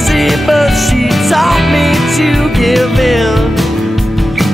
easy, but she taught me to give in.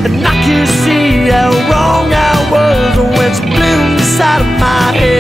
And I could see how wrong I was when she blew inside of my head.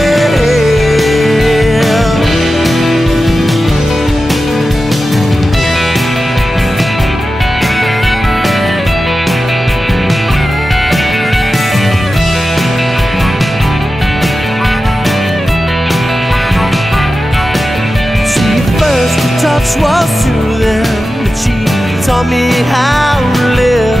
Touch was soothing, but she taught me how to live.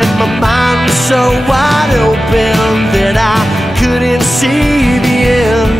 And my mind was so wide open that I couldn't see the end.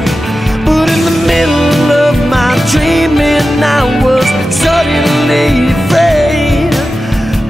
But in the middle of my dreaming, I was suddenly afraid.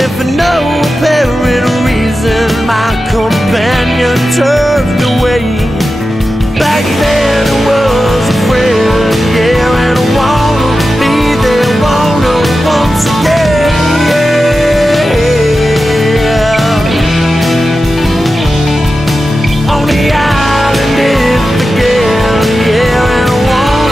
And for no apparent reason, my companion turned away. Back then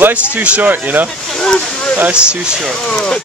Life's too short, you know? Life's too short.